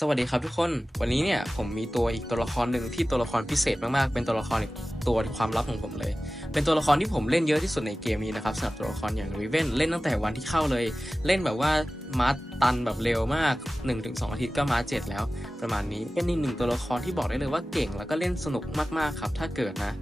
สวัสดีครับทุกคน วันนี้เนี่ยผมมีตัวอีกตัวละครหนึ่งที่ตัวละครพิเศษมากๆ เป็นตัวละครอีกตัวความลับของผมเลย เป็นตัวละครที่ผมเล่นเยอะที่สุดในเกมนี้นะครับสำหรับตัวละครอย่างริเวนเล่นตั้งแต่วันที่เข้าเลย เล่นแบบว่ามาตันแบบเร็วมาก 1-2 อาทิตย์ก็มาเจ็ดแล้ว ประมาณนี้เป็นอีกหนึ่งตัวละครที่บอกได้เลยว่าเก่งแล้วก็เล่นสนุกมากๆครับ ถ้าเกิดนะ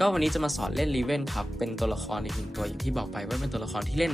ก็วันนี้จะมาสอนเล่นรีเวนครับ เป็นตัวละครอีกหนึ่งตัวอย่างที่บอกไปว่าเป็นตัวละครที่เล่น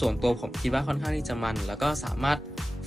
ส่วนตัวผมคิดว่าค่อนข้างที่จะมัน แล้วก็สามารถ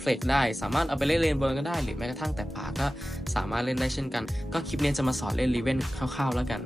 เฟกได้ สามารถเอาไปเล่นเลนเบิร์นก็ได้ หรือแม้กระทั่งแต่ป่าก็สามารถเล่นได้เช่นกัน ก็คลิปนี้จะมาสอนเล่นรีเวนคร่าวๆแล้วกัน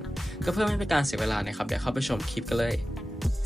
ก็เพื่อไม่ให้เป็นการเสียเวลานะครับ เดี๋ยวเข้าไปชมคลิปกันเลย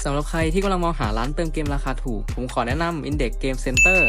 สำหรับใครที่กำลังมองหาร้านเติมเกมราคาถูก ผมขอแนะนำ Index Game Center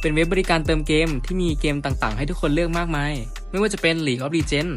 เป็นเว็บบริการเติมเกมที่มีเกมต่างๆ ให้ทุกคนเลือกมากมาย ไม่ว่าจะเป็น League of Legends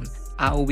ROV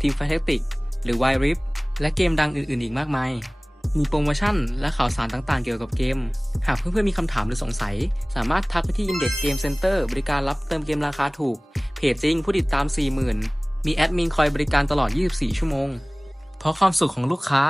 Teamfight Tactics หรือ Wild Rift และเกมดังอื่นๆ อีกมากมาย มีโปรโมชั่นและข่าวสารต่างๆ เกี่ยวกับเกม หากเพื่อนๆมีคำถามหรือสงสัย สามารถทักไปที่ Index Game Center บริการรับเติมเกมราคาถูก เพจจริงผู้ติดตาม 40,000 มีแอดมินคอยบริการตลอด 24 ชั่วโมง เพราะความสุขของลูกค้า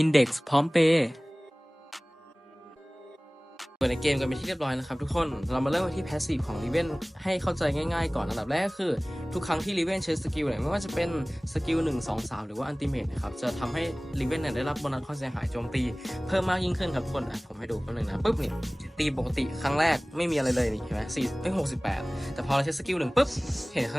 Index พร้อมเปย์ิดในเกมกันเป็นที่เรียบร้อยนะครับทุกคน เรามาเริ่มที่แพสซีฟของ r ีเวนให้เข้าใจง่ายๆก่อนอันดับแรกคือ ทุกครั้งที่ r ีเวนใช้สกิลเนี่ยไม่ว่าจะเป็นสกิล1 2 3 หรือว่าอันติเม e นะครับจะทำให้ r ีเวนเนี่ยได้รับโบนัสความเสียหายโจมตีเพิ่มมากยิ่งขึ้นครับทุกคนอะผมให้ดูแป๊บนึงนะปุ๊บนี่ตีปกติครั้งแรกไม่มีอะไรเลยนี่เห็นไหมสี่ไม่หกสิบแปดแต่พอเราใช้สกิลหนึ่งปุ๊บเห็นข้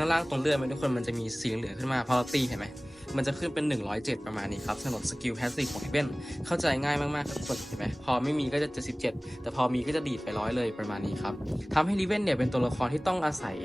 างล่างตรงเลือดไหมทุกคนมันจะมีสีเหลืองขึ้นมาพอเราตีเห็นไหมมันจะขึ้นเป็น 107 ประมาณนี้ครับสำหรับสกิลแพสซีฟของ r ีเวนเข้าใจง่ายมากๆครับทุกคนเห็นไหมพอไม่มีก็จะ77แต่พอมีก็จะดีดไปร้อยเลยประมาณนี้ครับทำให้ r ีเวนเนี่ยเป็นตัวละครที่ต้องอาศัย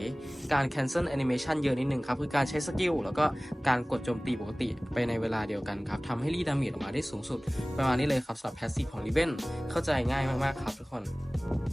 การ cancel animation เยอะนิดนึงครับ คือการใช้สกิลแล้วก็การกดโจมตีปกติไปในเวลาเดียวกันครับทำให้รีดาเมจออกมาได้สูงสุด ประมาณนี้เลยครับสำหรับแพสซีฟของ r ีเวนเข้าใจง่ายมากๆครับทุกคน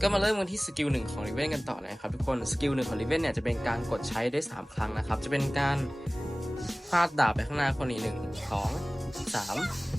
ก็มาเริ่มกันที่สกิลหนึ่งของ r ีเวนกันต่อนะครับทุกคนสกิลหนึ่งของ r ีเวนเนี่ยจะเป็นการกดใช้ได้ 3 ครั้งนะครับจะเป็นการฟาดดาบไปข้างหน้าคนนี้หนึ่งสองสาม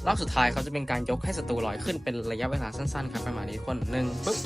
รอบสุดท้ายเขาจะเป็นการยกให้ศัตรูลอยขึ้นเป็นระยะเวลาสั้นๆครับประมาณนี้คนหนึ่งปุ๊บ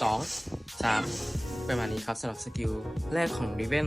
สองสามประมาณนี้ครับสำหรับสกิลแรกของ r ีเวน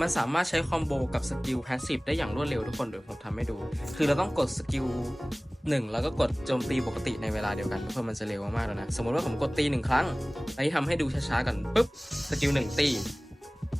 มันสามารถใช้คอมโบกับสกิลแพสซีฟได้อย่างรวดเร็วทุกคนเดี๋ยวผมทำให้ดู คือเราต้องกดสกิลหนึ่งแล้วก็กดโจมตีปกติในเวลาเดียวกันทุกคนมันจะเร็วมากๆแล้วนะ สมมติว่าผมกดตีหนึ่งครั้งอันนี้ทำให้ดูช้าๆกันปุ๊บสกิลหนึ่งตี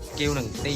สกิลหนึ่งตี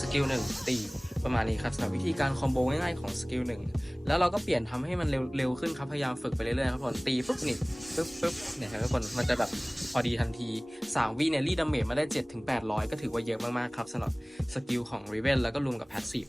สกิลหนึ่งตี ประมาณนี้ครับสำหรับวิธีการคอมโบง่ายๆของสกิลหนึ่งแล้วเราก็เปลี่ยนทำให้มันเร็วเร็วขึ้นครับ พยายามฝึกไปเรื่อยๆครับทุกคนตีปุ๊บนี่ปุ๊บปุ๊บเนี่ยครับทุกคนมันจะแบบพอดีทันที 3 วิเนี่ยรีดาเมจมาได้ 7 ถึง 800 ก็ถือว่าเยอะมากๆครับสำหรับสกิลของรีเวนแล้วก็รวมกับแพสซีฟ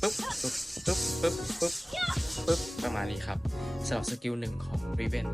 ปึ๊บปึ๊บปึ๊บปึ๊บปึ๊บประมาณนี้ครับสำหรับสกิลหนึ่งของ r ีเวน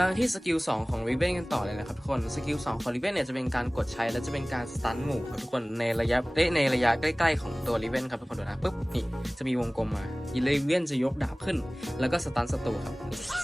มาที่สกิล2ของ r ีเวนกันต่อเลยนะครับทุกคนสกิล2ของ r ีเวนเนี่ยจะเป็นการกดใช้และจะเป็นการสตันหมู่ครับทุกคนในระยะเในระยะใกล้ๆของตัว r ีเวนครับทุกคนดูนะปึ๊บนี่จะมีวงกลมมาอีเลเวนจะยกดาบขึ้น แล้วก็สตันศัตรูครับ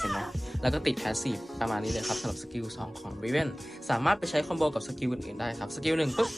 เห็นไหมแล้วก็ติดแพสซีฟประมาณนี้เลยครับสำหรับสกิล2ของ r ีเวนสามารถไปใช้คอมโบกับสกิลอื่นๆได้ครับสกิลหนึ่งปุ๊บ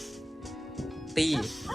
ตี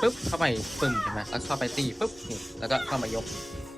ปุ๊บเข้าไปปึ้มเห็นไหมแล้วเข้าไปตีปุ๊บนี่แล้วก็เข้ามายก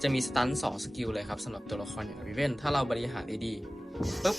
จะมีสตันสองสกิลเลยครับสำหรับตัวละครอย่างริเวนถ้าเราบริหารดีๆ ปุ๊บ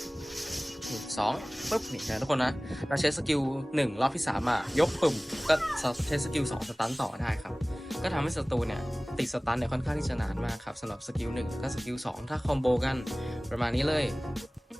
หนี่งสองปุ๊บนี่นะทุกคนนะเราใช้สกิลหนึ่งรอบที่สามอะยกปึ่มก็ใช้สกิลสองสตันต่อได้ครับ ก็ทำให้ศัตรูเนี่ยติดสตันเนี่ยค่อนข้างที่จะนานมากครับสำหรับสกิลหนึ่งแล้วก็สกิลสองถ้าคอมโบกันประมาณนี้เลย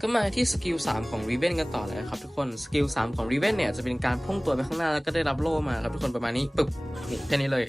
ก็มาที่สกิล 3 ของ r ีเวนกันต่อเลยนะครับทุกคน สกิล 3 ของ r ีเวนเนี่ยจะเป็นการพุ่งตัวไปข้างหน้าแล้วก็ได้รับโล่มาครับทุกคนประมาณนี้ปึ๊บนี่แค่นี้เลย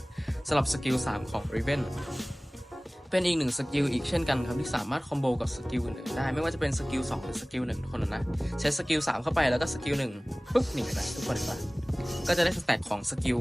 สำหรับสกิล 3 ของ r ีเวน เป็นอีกหนึ่งสกิลอีกเช่นกันครับที่สามารถคอมโบกับสกิลอื่นๆได้ ไม่ว่าจะเป็นสกิล2หรือสกิล1ทุกคนนะใช้สกิล3เข้าไปแล้วก็สกิล1ปึ๊บหนี่นะทุกคนเห็นปะก็จะได้สแต็กของสกิล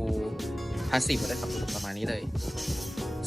พาสซีฟมาได้ครับประมาณนี้เลย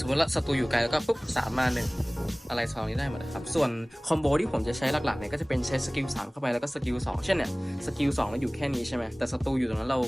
สมมติว่าศัตรูอยู่ไกลแล้วก็ปุ๊บสามมาหนึ่งอะไรซองนี้ได้หมดครับ ส่วนคอมโบที่ผมจะใช้หลักๆเนี่ยก็จะเป็นใช้สกิล3เข้าไปแล้วก็สกิล2เช่นเนี่ยสกิล2เราอยู่แค่นี้ใช่ไหมแต่ศัตรูอยู่ตรงนั้นเรา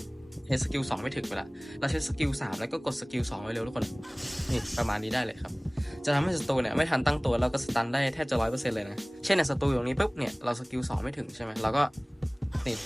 ใช้สกิล2ไม่ถึงไปละเราใช้สกิล3แล้วก็กดสกิล2ไว้เร็วทุกคนนี่ประมาณนี้ได้เลยครับ จะทำให้ศัตรูเนี่ยไม่ทันตั้งตัวเราก็สตันได้แทบจะร้อยเปอร์เซ็นต์เลยนะ เช่นเนี่ยศัตรูอยู่ตรงนี้ปุ๊บเนี่ยเราสกิลสองไม่ถึงใช่ไหมเราก็นี่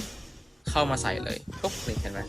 เข้ามาใส่เลยปุ๊บนี่เห็นไหม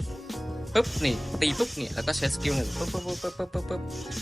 ปุ๊บนี่ตีปุ๊บเนี่ยแล้วก็ใช้สกิลหนึ่งปุ๊บปุ๊บปุ๊บปุ๊บปุ๊บปุ๊บ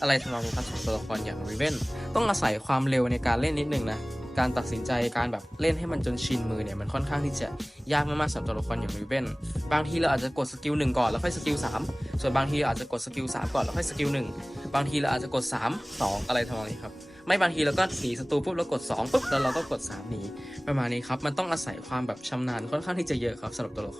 อะไรทำนองนี้ครับสำหรับตัวละครอย่างริเวนต้องอาศัยความเร็วในการเล่นนิดนึงนะ การตัดสินใจการแบบเล่นให้มันจนชินมือเนี่ย มันค่อนข้างที่จะยากมากๆสำหรับตัวละครอย่างริเวนบางทีเราอาจจะกดสกิลหนึ่งก่อนแล้วค่อยสกิลสามส่วนบางทีเราอาจจะกดสกิลสามก่อนแล้วค่อยสกิลหนึ่งบางทีเราอาจจะกดสามสองอะไรทำนองนี้ครับไม่บางทีเราก็หนีศัตรูปุ๊บเรากด2ปุ๊บแล้วเราก็กด3หนีประมาณนี้ครับมันต้องอาศัยความแบบชำนาญค่อนข้างที่จะเยอะครับสำหรับตัวละค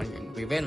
รอย่างริเวน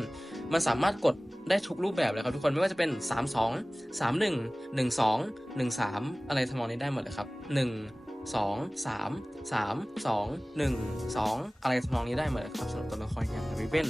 มันสามารถกดได้ทุกรูปแบบเลยครับทุกคนไม่ว่าจะเป็น 3 2 3 1 1 2 1 3 อะไรทำนองนี้ได้หมดเลยครับ 1 2 3 3 2 1 2 อะไรทำนองนี้ได้หมดเลยครับสำหรับตัวละครอย่างริเวน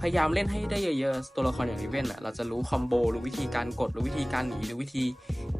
พยายามเล่นให้ได้เยอะๆ ตัวละครอย่างริเวนอะเราจะรู้คอมโบรู้วิธีการกดรู้วิธีการหนีรู้วิธี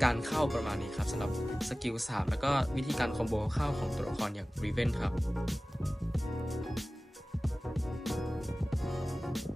การเข้าประมาณนี้ครับสำหรับสกิล3แล้วก็วิธีการคอมโบเข้าของตัวละครอย่างริเวนครับ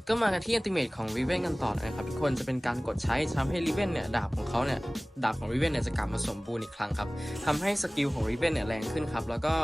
ก็มากันที่อันติเมตของริเวนกันต่อนะครับทุกคนจะเป็นการกดใช้ทำให้ริเวนเนี่ยดาบของเขาเนี่ยดาบของริเวนเนี่ยจะกลับมาสมบูรณ์อีกครั้งครับทำให้สกิลของริเวนเนี่ยแรงขึ้นครับแล้วก็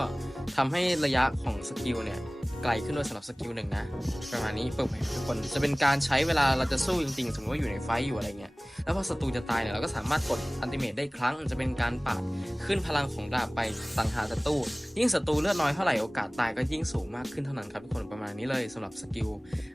ทำให้ระยะของสกิลเนี่ยไกลขึ้นด้วยสำหรับสกิลหนึ่งนะประมาณนี้เปึ๊บทุกคนจะเป็นการใช้เวลาเราจะสู้จริงๆ สมมติว่าอยู่ในไฟอยู่อะไรเงี้ยแล้วพอศัตรูจะตายเนี่ยเราก็สามารถกดอันติเมตได้ครั้งจะเป็นการปาดขึ้นพลังของดาบไปสังหารศัตรูยิ่งศัตรูเลือดน้อยเท่าไหร่โอกาสตายก็ยิ่งสูงมากขึ้นเท่านั้นครับทุกคนประมาณนี้เลยสำหรับสกิล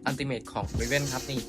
อันติเมตของริเวนครับนี่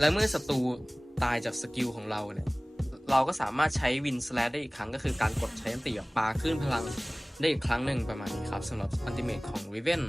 และเมื่อศัตรูตายจากสกิลของเราเนี่ย เราก็สามารถใช้วินสแลดได้อีกครั้งก็คือการกดใช้อันติแบบปาขึ้นพลังได้อีกครั้งหนึ่งประมาณนี้ครับสำหรับอันติเมตของริเวน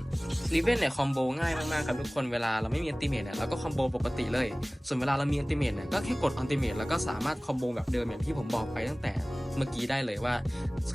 ริเวนเนี่ยคอมโบง่ายมากๆครับทุกคนเวลาเราไม่มีอันติเมตเนี่ยเราก็คอมโบปกติเลย ส่วนเวลาเรามีอันติเมตเนี่ยก็แค่กดอันติเมตแล้วก็สามารถคอมโบแบบเดิมอย่างที่ผมบอกไปตั้งแต่เมื่อกี้ได้เลยว่า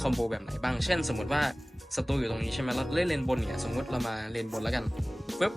คอมโบแบบไหนบ้าง เช่น สมมติว่าศัตรูอยู่ตรงนี้ใช่ไหมเราเล่นเลนบนเนี่ยสมมติเรามาเลนบนแล้วกันปึ๊บ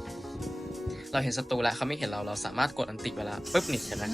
เราเห็นศัตรูแล้วเขาไม่เห็นเราเราสามารถกดอันติไปแล้วปุ๊บนี่เห็นไหม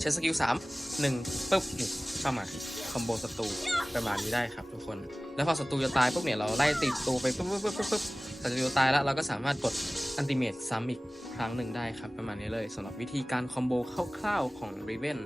ใช้สกิลสามหนึ่งปุ๊บนี่เข้ามาคอมโบศัตรูประมาณนี้ได้ครับทุกคน แล้วพอศัตรูจะตายปุ๊บเนี่ยเราไล่ติดตัวไปปุ๊บปุ๊บปุ๊บปุ๊บปุ๊บศัตรูจะตายแล้วเราก็สามารถกดอันติเมตซ้ำอีกครั้งหนึ่งได้ครับประมาณนี้เลยสำหรับวิธีการคอมโบคร่าวๆของริเวน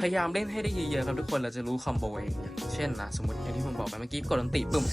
พยายามเล่นให้ได้เยอะๆครับทุกคนเราจะรู้คอมโบเองอย่างเช่นนะสมมติอย่างที่ผมบอกไปเมื่อกี้กดอันติปุ๊บ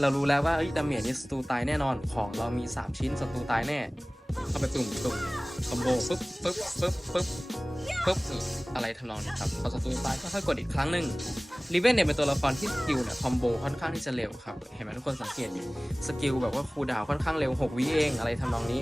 เรารู้แล้วว่าเอ้ยดาเมจนี้ศัตรูตายแน่นอนของเรามีสามชิ้นศัตรูตายแน่ เข้าไปตุ่มตุ่ม คอมโบปึ๊บปึ๊บปึ๊บปึ๊บปึ๊บนี่อะไรทำนองนี้ครับพอศัตรูตายก็ค่อยกดอีกครั้งหนึ่งลิเวนเนี่ยเป็นตัวละครที่สกิลเนี่ยคอมโบค่อนข้างที่จะเร็วครับ เห็นไหมทุกคนสังเกตดิสกิลแบบว่าคูดาวค่อนข้างเร็ว 6 วิเองอะไรทำนองนี้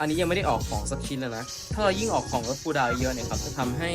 อันนี้ยังไม่ได้ออกของสักชิ้นเลยนะ ถ้าเรายิ่งออกของแล้วคูดาวเยอะเนี่ยครับจะทำให้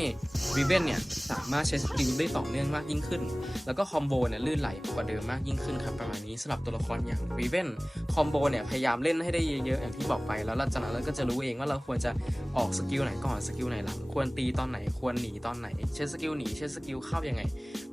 ริเวนเนี่ยสามารถใช้สกิลได้ต่อเนื่องมากยิ่งขึ้น แล้วก็คอมโบเนี่ยลื่นไหลกว่าเดิมมากยิ่งขึ้นครับประมาณนี้สำหรับตัวละครอย่างริเวนคอมโบเนี่ยพยายามเล่นให้ได้เยอะๆอย่างที่บอกไปแล้วหลังจากนั้นเราก็จะรู้เองว่าเราควรจะออกสกิลไหนก่อนสกิลไหนหลังควรตีตอนไหนควรหนีตอนไหน ใช้สกิลหนีใช้สกิลเข้ายังไง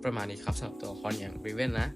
ประมาณนี้ครับสำหรับตัวละครอย่างริเวนนะ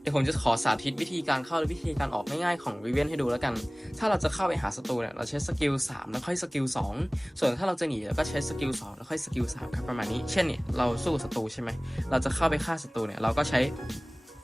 เดี๋ยวผมจะขอสาธิตวิธีการเข้าและวิธีการออกง่ายๆของริเวนให้ดูแล้วกัน ถ้าเราจะเข้าไปหาศัตรูเนี่ยเราใช้สกิล3แล้วค่อยสกิล2ส่วนถ้าเราจะหนีเราก็ใช้สกิล2แล้วค่อยสกิล3ครับประมาณนี้ เช่นเนี่ยเราสู้ศัตรูใช่ไหมเราจะเข้าไปฆ่าศัตรูเนี่ยเราก็ใช้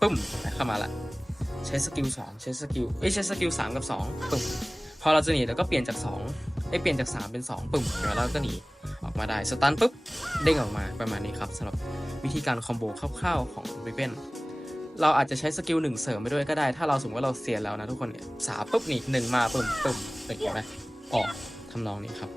ปึ้มเข้ามาละใช้สกิล2ใช้สกิลเอ้ยใช้สกิล3กับ2ปึ้มพอเราจะหนีเราก็เปลี่ยนจาก 2 ไอ้เปลี่ยนจาก 3 เป็น 2ปึ้มเดี๋ยวเราก็หนีออกมาได้สตันปุ๊บเด้งออกมาประมาณนี้ครับสำหรับวิธีการคอมโบคร่าวๆของริเ e นเราอาจจะใช้สกิลหนึ่งเสริมไปด้วยก็ได้ ถ้าเราสมมติว่าเราเสียแล้วนะทุกคนเนี่ยสามปุ๊บนี่หนึ่งมาปึ้มปึ้มเห็นไหมออกทำนองนี้ครับ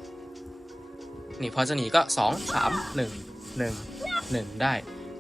นี่พอจะหนีก็สองสามหนึ่งหนึ่งหนึ่งได้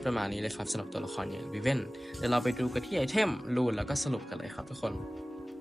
ประมาณนี้เลยครับสำหรับตัวละครอย่างริเวนเดี๋ยวเราไปดูกันที่ไอเทมรูนแล้วก็สรุปกันเลยครับทุกคน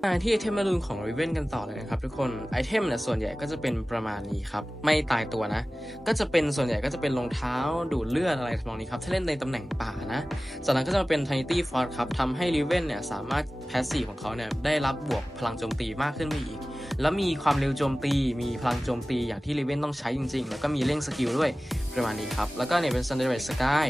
มาที่ไอเทมและรูนของริเวนกันต่อเลยนะครับทุกคนไอเทมเนี่ยส่วนใหญ่ก็จะเป็นประมาณนี้ครับ ไม่ตายตัวนะ ก็จะเป็นส่วนใหญ่ก็จะเป็นรองเท้าดูดเลือดอะไรทำนองนี้ครับ ถ้าเล่นในตำแหน่งป่านะจากนั้นก็จะมาเป็น Trinity Force ครับทำให้ริเวนเนี่ยสามารถแพสซีฟของเขาเนี่ยได้รับบวกพลังโจมตีมากขึ้นไปอีก แล้วมีความเร็วโจมตี มีพลังโจมตีอย่างที่ริเวนต้องใช้จริง ๆ แล้วก็มีเร่งสกิลด้วยประมาณนี้ครับแล้วก็เนี่ยเป็น Sunday Sky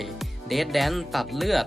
Dead Dance ตัดเลือด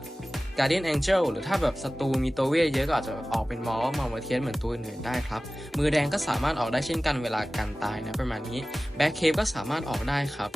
Guardian Angel หรือถ้าแบบศัตรูมีตัวเวทเยอะก็อาจจะออกเป็นมอสมาเมเทียนเหมือนตัวอื่นได้ครับ มือแดงก็สามารถออกได้เช่นกันเวลาการตายนะประมาณนี้แบ็คเคปก็สามารถออกได้ครับ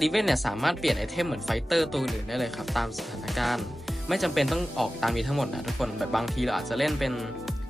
ดีเวนเนี่ยสามารถเปลี่ยนไอเทมเหมือนไฟเตอร์ตัวอื่นได้เลยครับตามสถานการณ์ ไม่จำเป็นต้องออกตามนี้ทั้งหมดนะทุกคนแบบบางทีเราอาจจะเล่นเป็น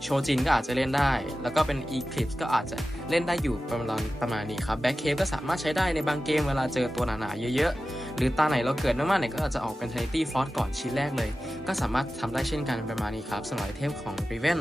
โชจินก็อาจจะเล่นได้ แล้วก็เป็น Eclipse ก็อาจจะเล่นได้อยู่ประมาณประมาณนี้ครับแบ็คเคปก็สามารถใช้ได้ในบางเกมเวลาเจอตัวหนาๆเยอะๆ หรือตาไหนเราเกิดมากๆเนี่ยก็อาจจะออกเป็น Trinity f o r c ก่อนชิ้นแรกเลย ก็สามารถทำได้เช่นกันประมาณนี้ครับสำหรับไอเทมของ r e v e n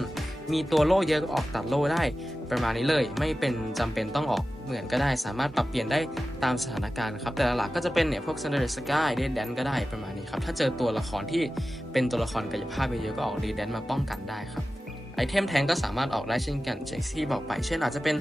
มีตัวโล่เยอะก็ออกตัดโล่ได้ประมาณนี้เลย ไม่เป็นจำเป็นต้องออกเหมือนก็ได้สามารถปรับเปลี่ยนได้ตามสถานการณ์ครับแต่หลักๆก็จะเป็นเนี่ยพวก Thunder Sky เดนแดนก็ได้ประมาณนี้ครับถ้าเจอตัวละครที่เป็นตัวละครกายภาพเยอะก็ออกเดนแดนมาป้องกันได้ครับ ไอเทมแทงก็สามารถออกได้เช่นกันเช่นที่บอกไป เช่นอาจจะเป็น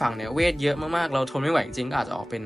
ฝั่งเนี่ยเวทเยอะมากๆ เราทนไม่ไหวจริงก็อาจจะออกเป็น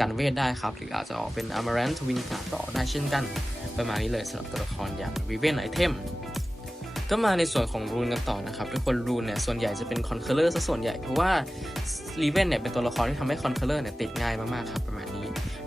กันเวทได้ครับ หรืออาจจะออกเป็น Amaranth Twin ก็ออกได้เช่นกัน ประมาณนี้เลยสำหรับตัวละครอย่าง Riven Item ก็มาในส่วนของรูนกันต่อนะครับทุกคนรูนเนี่ยส่วนใหญ่จะเป็นคอนเคอร์เลอร์ซะส่วนใหญ่เพราะว่าลีเวนเนี่ยเป็นตัวละครที่ทำให้คอนเคอร์เลอร์เนี่ยติดง่ายมากๆครับประมาณนี้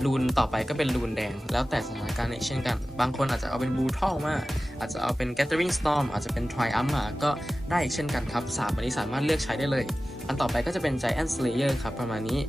รูนต่อไปก็เป็นรูนแดง แล้วแต่สถานการณ์อีกเช่นกัน บางคนอาจจะเอาเป็นบูทอลมา อาจจะเอาเป็น Gathering Storm อาจจะเป็น Triumph มาก็ได้เช่นกันครับสามอันนี้สามารถเลือกใช้ได้เลย อันต่อไปก็จะเป็น Giant Slayer ครับประมาณนี้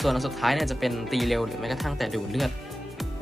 ส่วนอันสุดท้ายเนี่ยจะเป็นตีเร็วหรือแม้กระทั่งแต่ดูดเลือด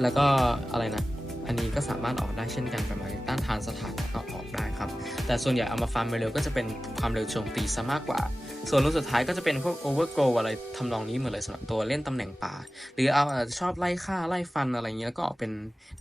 แล้วก็อะไรนะ อันนี้ก็สามารถออกได้เช่นกันประมาณนี้ต้านทานสถานะก็ออกได้ครับ แต่ส่วนใหญ่เอามาฟาร์มเร็วก็จะเป็นความเร็วโจมตีซะมากกว่า ส่วนรุ่นสุดท้ายก็จะเป็นพวก overgo อะไรทำนองนี้เหมดเลยสำหรับตัวเล่นตำแหน่งป่า หรือเอาชอบไล่ฆ่าไล่ฟันอะไรเงี้ยก็ออกเป็น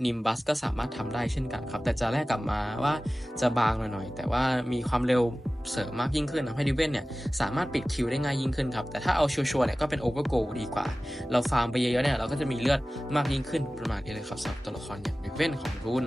นิมบัสก็สามารถทำได้เช่นกันครับ แต่จะแลกกลับมาว่าจะบางหน่อยแต่ว่ามีความเร็วเสริมมากยิ่งขึ้นทำให้ดิเวนเนี่ยสามารถปิดคิวได้ง่ายยิ่งขึ้นครับ แต่ถ้าเอาชัวร์ๆเนี่ยก็เป็น overgo ดีกว่า เราฟาร์มไปเยอะๆเนี่ยเราก็จะมีเลือดมากยิ่งขึ้นประมาณนี้เลยครับสำหรับตัวละครอย่างดิเวนของรุ่น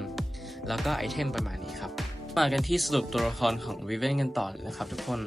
แล้วก็ไอเทมประมาณนี้ครับมากันที่สรุปตัวละครของ r i v e n กันต่อเลยนะครับทุกคน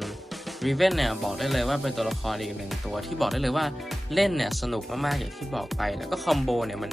r i v e n เนี่ยบอกได้เลยว่าเป็นตัวละครอีกหนึ่งตัวที่บอกได้เลยว่าเล่นเนี่ยสนุกมากๆอย่างที่บอกไป แล้วก็คอมโบเนี่ยมัน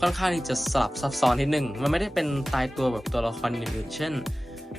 ค่อนข้างที่จะสลับซับซ้อนนิดนึงมันไม่ได้เป็นตายตัวแบบตัวละครอื่นๆเช่น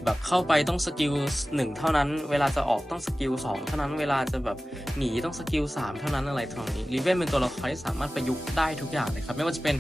แบบเข้าไปต้องสกิลหนึ่งเท่านั้น เวลาจะออกต้องสกิลสองเท่านั้น เวลาจะแบบหนีต้องสกิลสามเท่านั้นอะไรทองนี้ริเวนเป็นตัวละครที่สามารถประยุกต์ได้ทุกอย่างเลยครับ ไม่ว่าจะเป็น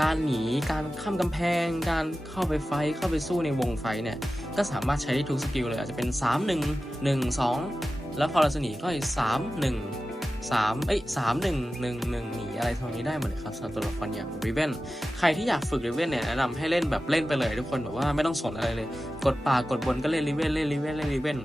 การหนี การข้ามกำแพง การเข้าไปไฟ เข้าไปสู้ในวงไฟเนี่ย ก็สามารถใช้ได้ทุกสกิลเลย อาจจะเป็น 3 1 1 2 แล้วพอเราจะหนีก็อีก3 1 3เอ้ย3 1 1 1หนึ่งหนึ่งหนีอะไรทองนี้ได้หมดเลยครับสำหรับตัวละครอย่างริเวนใครที่อยากฝึกริเวนเนี่ยแนะนำให้เล่นแบบเล่นไปเลย ทุกคนแบบว่าไม่ต้องสนอะไรเลย กดป่ากดบนก็เล่นริเวนเล่นริเวนเล่นริเวน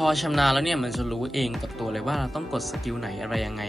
พอชำนาญแล้วเนี่ยมันจะรู้เองกับตัวเลยว่าเราต้องกดสกิลไหนอะไรยังไง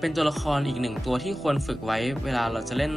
เป็นตัวละครอีกหนึ่งตัวที่ควรฝึกไว้เวลาเราจะเล่น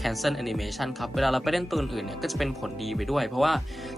cancel animation ครับ เวลาเราไปเล่นตัวอื่นเนี่ยก็จะเป็นผลดีไปด้วย เพราะว่า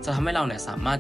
จะทำให้เราเนี่ยสามารถ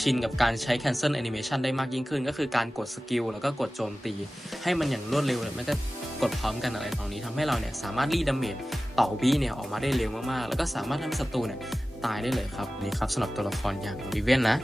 ชินกับการใช้ cancel animation ได้มากยิ่งขึ้น ก็คือการกดสกิลแล้วก็กดโจมตี ให้มันอย่างรวดเร็วแลยไม่ก็กดพร้อมกันอะไรตรงนี้ทำให้เราเนี่ยสามารถรีดาเมจต่อบีเนี่ยออกมาได้เร็วมากๆ แล้วก็สามารถทำให้ศัตรูเนี่ยตายได้เลยครับนี่ครับสำหรับตัวละครอย่างริเวนนะ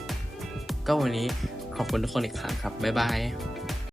ก็วันนี้ขอบคุณทุกคนอีกครั้งครับบ๊ายบาย